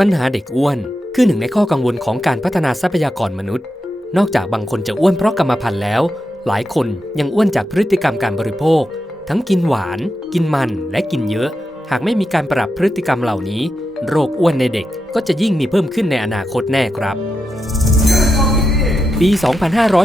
ปัญหาเด็กอ้วน คือหนึ่งในข้อกังวลของการพัฒนาทรัพยากรมนุษย์ นอกจากบางคนจะอ้วนเพราะกรรมพันธุ์แล้ว หลายคนยังอ้วนจากพฤติกรรมการบริโภค ทั้งกินหวาน กินมันและกินเยอะ หากไม่มีการปรับพฤติกรรมเหล่านี้ โรคอ้วนในเด็กก็จะยิ่งมีเพิ่มขึ้นในอนาคตแน่ครับ ปี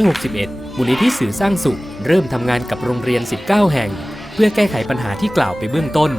2561 มูลนิธิสื่อสร้างสุข เริ่มทำงานกับโรงเรียน 19 แห่ง เพื่อแก้ไขปัญหาที่กล่าวไปเบื้องต้น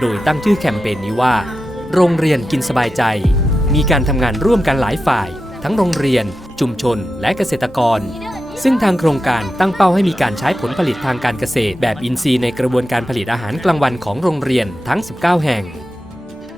โดยตั้งชื่อแคมเปญนี้ว่า โรงเรียนกินสบายใจ มีการทำงานร่วมกันหลายฝ่าย ทั้งโรงเรียน ชุมชน และเกษตรกร ซึ่งทางโครงการตั้งเป้าให้มีการใช้ผลผลิตทางการเกษตร แบบอินทรีย์ในกระบวนการผลิตอาหารกลางวันของโรงเรียนทั้ง 19 แห่ง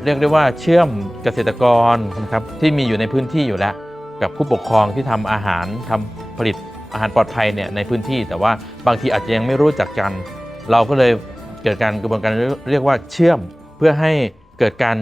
เรียกได้ว่าเชื่อมเกษตรกรนะครับที่มีอยู่ในพื้นที่อยู่แล้ว กับผู้ปกครองที่ทำอาหารทำผลิตอาหารปลอดภัยเนี่ยในพื้นที่ แต่ว่าบางทีอาจจะยังไม่รู้จักกัน เราก็เลยเกิดการกระบวนการเรียกว่าเชื่อมเพื่อให้เกิดการ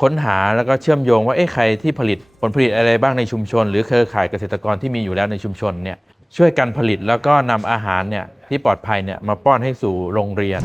ค้นหาแล้วก็เชื่อมโยงว่าเอ๊ะใครที่ผลิตผลผลิตอะไรบ้างในชุมชน หรือเครือข่ายเกษตรกรที่มีอยู่แล้วในชุมชนเนี่ยช่วยกันผลิตแล้วก็นำอาหารเนี่ยที่ปลอดภัยเนี่ยมาป้อนให้สู่โรงเรียน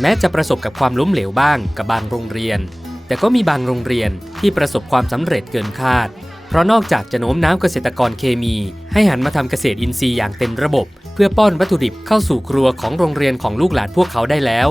แม้จะประสบกับความล้มเหลวบ้างกับบางโรงเรียน แต่ก็มีบางโรงเรียนที่ประสบความสำเร็จเกินคาด เพราะนอกจากจะโน้มน้าวเกษตรกรเคมี ให้หันมาทำเกษตรอินทรีย์อย่างเต็มระบบ เพื่อป้อนวัตถุดิบเข้าสู่ครัวของโรงเรียนของลูกหลานพวกเขาได้แล้ว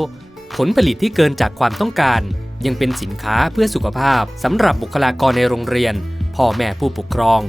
ผลผลิตที่เกินจากความต้องการ ยังเป็นสินค้าเพื่อสุขภาพสำหรับบุคลากรในโรงเรียน พ่อแม่ผู้ปกครอง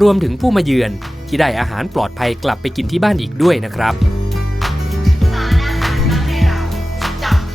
รวมถึงผู้มาเยือนที่ได้อาหารปลอดภัยกลับไปกินที่บ้านอีกด้วยนะครับ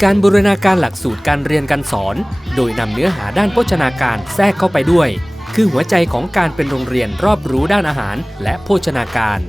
การบูรณาการหลักสูตรการเรียนการสอน โดยนำเนื้อหาด้านโภชนาการแทรกเข้าไปด้วย คือหัวใจของการเป็นโรงเรียนรอบรู้ด้านอาหารและโภชนาการ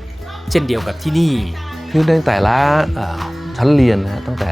เช่นเดียวกับที่นี่ คือในแต่ละ ชั้นเรียนนะฮะตั้งแต่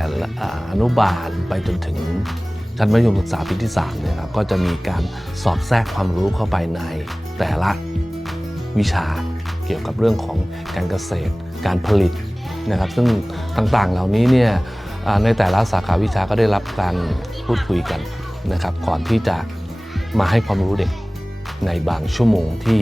อานุบาลไปจนถึงชั้นมัธยมศึกษาปีที่3เนี่ยครับก็จะมีการสอดแทรกความรู้เข้าไปในแต่ละวิชาเกี่ยวกับเรื่องของการเกษตร การผลิตนะครับ ซึ่งต่างๆเหล่านี้เนี่ยในแต่ละสาขาวิชาก็ได้รับการพูดคุยกันนะครับ ก่อนที่จะมาให้ความรู้เด็กในบางชั่วโมงที่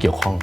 เกี่ยวข้อง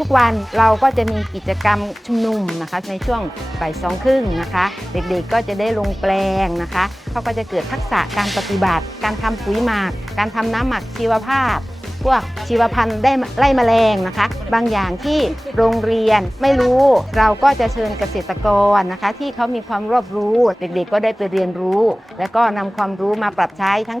กวันเราก็จะมีกิจกรรมชุมนุมนะคะในช่วงบ่ายสองครึ่งนะคะ เด็กๆก็จะได้ลงแปลงนะคะเขาก็จะเกิดทักษะการปฏิบัติ การทำปุ๋ยหมัก การทำน้ำหมักชีวภาพ พวกชีวพันธุ์ได้ไล่แมลงนะคะ บางอย่างที่โรงเรียนไม่รู้เราก็จะเชิญเกษตรกรนะคะ ที่เขามีความรอบรู้เด็กๆ ก็ได้ไปเรียนรู้ แล้วก็นำความรู้มาปรับใช้ทั้ง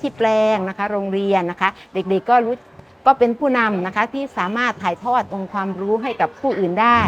ที่แปลงนะคะ โรงเรียนนะคะ เด็กๆก็รู้ ก็เป็นผู้นำนะคะที่สามารถถ่ายทอดองค์ความรู้ให้กับผู้อื่นได้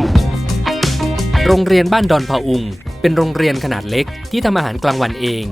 โรงเรียนบ้านดอนพะอุง เป็นโรงเรียนขนาดเล็กที่ทำอาหารกลางวันเอง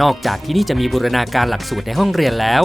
นอกจากที่นี่จะมีบูรณาการหลักสูตรในห้องเรียนแล้ว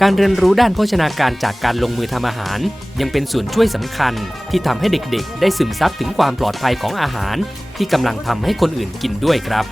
การเรียนรู้ด้านโภชนาการจากการลงมือทำอาหาร ยังเป็นส่วนช่วยสำคัญ ที่ทำให้เด็กๆ ได้ซึมซับถึงความปลอดภัยของอาหาร ที่กำลังทำให้คนอื่นกินด้วยครับ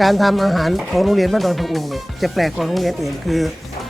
การทำอาหารของโรงเรียนบ้านดอนพะอุงเนี่ยจะแปลกกว่าโรงเรียนอื่นคือ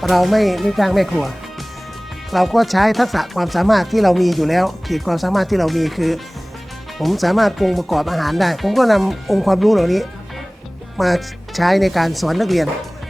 เราไม่ไม่จ้างแม่ครัว เราก็ใช้ทักษะความสามารถที่เรามีอยู่แล้วขีดความสามารถที่เรามีคือ ผมสามารถปรุงประกอบอาหารได้ ผมก็นำองค์ความรู้เหล่านี้ มาใช้ในการสอนนักเรียน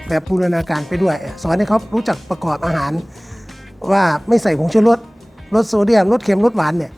แบบบูรณาการไปด้วย สอนให้เขารู้จักประกอบอาหาร ว่าไม่ใส่ผงชูรสลดโซเดียมลดเค็มลดหวานเนี่ย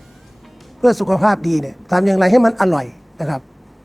เพื่อสุขภาพดีเนี่ยทำอย่างไรให้มันอร่อยนะครับ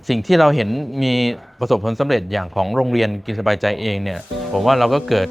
สิ่งที่เราเห็นมีประสบผลสำเร็จอย่างของโรงเรียนกินสบายใจเองเนี่ยผมว่าเราก็เกิด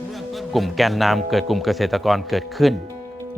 กลุ่มแกนนำเกิดกลุ่มเกษตรกรเกิดขึ้น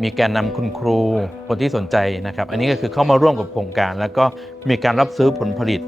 มีแกนนำคุณครูคนที่สนใจนะครับ อันนี้ก็คือเข้ามาร่วมกับโครงการ แล้วก็มีการรับซื้อผลผลิต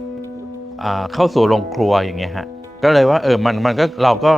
เข้าสู่โรงครัวอย่างเงี้ยฮะก็เลยว่าเออมันมันก็เราก็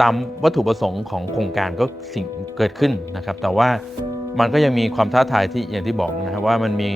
ตามวัตถุประสงค์ของโครงการก็สิ่งเกิดขึ้นนะครับ แต่ว่ามันก็ยังมีความท้าทายที่อย่างที่บอกนะครับว่ามันมี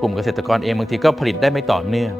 กลุ่มเกษตรกรเองบางทีก็ผลิตได้ไม่ต่อเนื่อง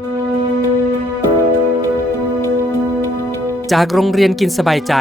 จากโรงเรียนกินสบายใจ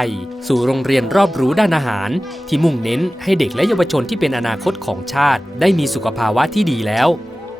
สู่โรงเรียนรอบรู้ด้านอาหาร ที่มุ่งเน้นให้เด็กและเยาวชนที่เป็นอนาคตของชาติ ได้มีสุขภาวะที่ดีแล้ว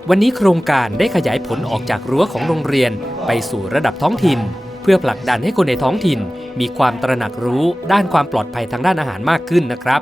วันนี้โครงการได้ขยายผลออกจากรั้วของโรงเรียน ไปสู่ระดับท้องถิ่น เพื่อผลักดันให้คนในท้องถิ่น มีความตระหนักรู้ด้านความปลอดภัยทางด้านอาหารมากขึ้นนะครับ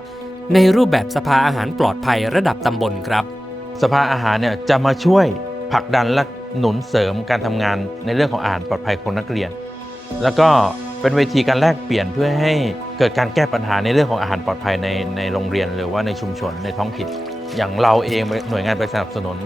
ในรูปแบบสภาอาหารปลอดภัยระดับตำบลครับ สภาอาหารเนี่ยจะมาช่วยผลักดันและหนุนเสริมการทำงานในเรื่องของอาหารปลอดภัยของนักเรียน แล้วก็ เป็นเวทีการแลกเปลี่ยนเพื่อให้เกิดการแก้ปัญหาในเรื่องของอาหารปลอดภัยในในโรงเรียนหรือว่าในชุมชนในท้องถิ่นอย่างเราเองหน่วยงานไปสนับสนุน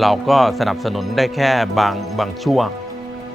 เราก็สนับสนุนได้แค่บางบางช่วง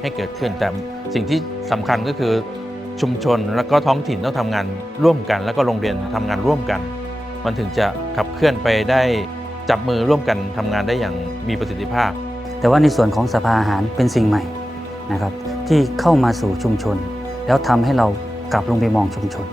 ให้เกิดขึ้น แต่สิ่งที่สำคัญก็คือชุมชนแล้วก็ท้องถิ่นต้องทำงานร่วมกัน แล้วก็โรงเรียนทำงานร่วมกัน มันถึงจะขับเคลื่อนไปได้จับมือร่วมกันทำงานได้อย่างมีประสิทธิภาพ แต่ว่าในส่วนของสภาอาหารเป็นสิ่งใหม่นะครับที่เข้ามาสู่ชุมชน แล้วทำให้เรากลับลงไปมองชุมชน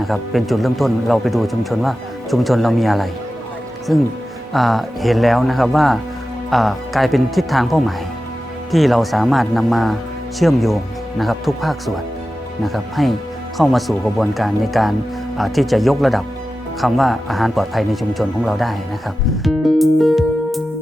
นะครับเป็นจุดเริ่มต้นเราไปดูชุมชนว่าชุมชนเรามีอะไร ซึ่งเห็นแล้วนะครับว่ากลายเป็นทิศทางเป้าหมายที่เราสามารถนำมาเชื่อมโยงนะครับทุกภาคส่วนนะครับให้เข้ามาสู่กระบวนการในการที่จะยกระดับคำว่าอาหารปลอดภัยในชุมชนของเราได้นะครับ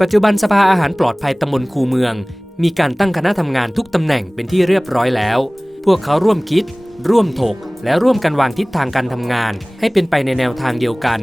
ปัจจุบันสภาอาหารปลอดภัยตำบลคูเมือง มีการตั้งคณะทำงานทุกตำแหน่งเป็นที่เรียบร้อยแล้ว พวกเขาร่วมคิด ร่วมถก และร่วมกันวางทิศทางการทำงาน ให้เป็นไปในแนวทางเดียวกัน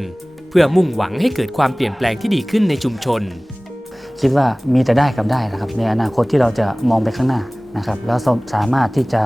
เพื่อมุ่งหวังให้เกิดความเปลี่ยนแปลงที่ดีขึ้นในชุมชน คิดว่ามีแต่ได้กับได้นะครับ ในอนาคตที่เราจะมองไปข้างหน้านะครับ แล้วสามารถที่จะ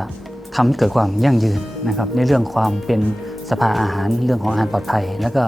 ทำให้เกิดความยั่งยืนนะครับในเรื่องความเป็นสภาอาหารเรื่องของอาหารปลอดภัย แล้วก็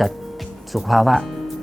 จัดสุขภาวะ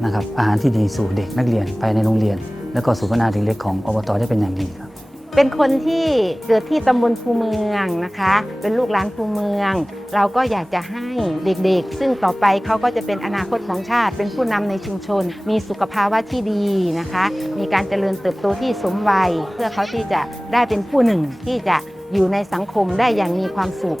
นะครับอาหารที่ดีสู่เด็กนักเรียนภายในโรงเรียน แล้วก็ศูนย์พัฒนาเด็กเล็กของอบตได้เป็นอย่างดีครับ เป็นคนที่เกิดที่ตำบลภูเมืองนะคะ เป็นลูกหลานภูเมือง เราก็อยากจะให้เด็กๆ ซึ่งต่อไปเขาก็จะเป็นอนาคตของชาติ เป็นผู้นำในชุมชน มีสุขภาวะที่ดีนะคะ มีการเจริญเติบโตที่สมวัย เพื่อเขาที่จะได้เป็นผู้หนึ่งที่จะอยู่ในสังคมได้อย่างมีความสุข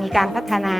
มีการพัฒนา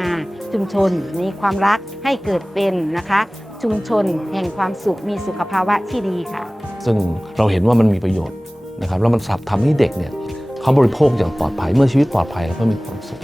ชุมชน มีความรักให้เกิดเป็นนะคะ ชุมชนแห่งความสุข มีสุขภาวะที่ดีค่ะ ซึ่งเราเห็นว่ามันมีประโยชน์ นะครับแล้วมันสับทำให้เด็กเนี่ยเขาบริโภคอย่างปลอดภัยเมื่อชีวิตปลอดภัยแล้วก็มีความสุข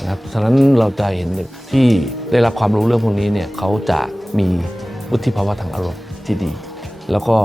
นะครับฉะนั้นเราจะเห็นเด็กที่ได้รับความรู้เรื่องพวกนี้เนี่ยเขาจะมีวุฒิภาวะทางอารมณ์ที่ดี แล้วก็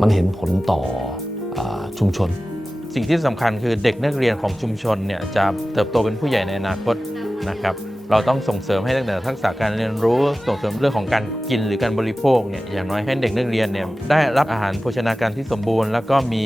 มันเห็นผลต่ออชุมชน สิ่งที่สำคัญคือเด็กนักเรียนของชุมชนเนี่ยจะเติบโตเป็นผู้ใหญ่ในอนาคตนะครับ เราต้องส่งเสริมให้ตั้งแต่ทักษะการเรียนรู้ส่งเสริมเรื่องของการกินหรือการบริโภคเนี่ยอย่างน้อยให้เด็กนักเรียนเนี่ยได้รับอาหารโภชนาการที่สมบูรณ์ แล้วก็มี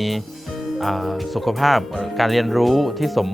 สุขภาพการเรียนรู้ที่สม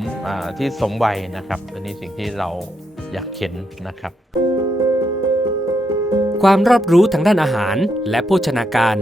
ที่สมวัยนะครับ อันนี้สิ่งที่เราอยากเห็นนะครับ ความรอบรู้ทางด้านอาหารและโภชนาการ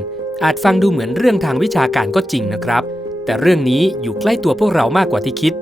อาจฟังดูเหมือนเรื่องทางวิชาการก็จริงนะครับ แต่เรื่องนี้อยู่ใกล้ตัวพวกเรามากกว่าที่คิด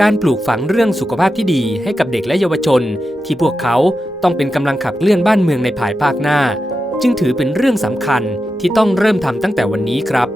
การปลูกฝังเรื่องสุขภาพที่ดีให้กับเด็กและเยาวชน ที่พวกเขาต้องเป็นกำลังขับเคลื่อนบ้านเมืองในภายภาคหน้า จึงถือเป็นเรื่องสำคัญที่ต้องเริ่มทำตั้งแต่วันนี้ครับ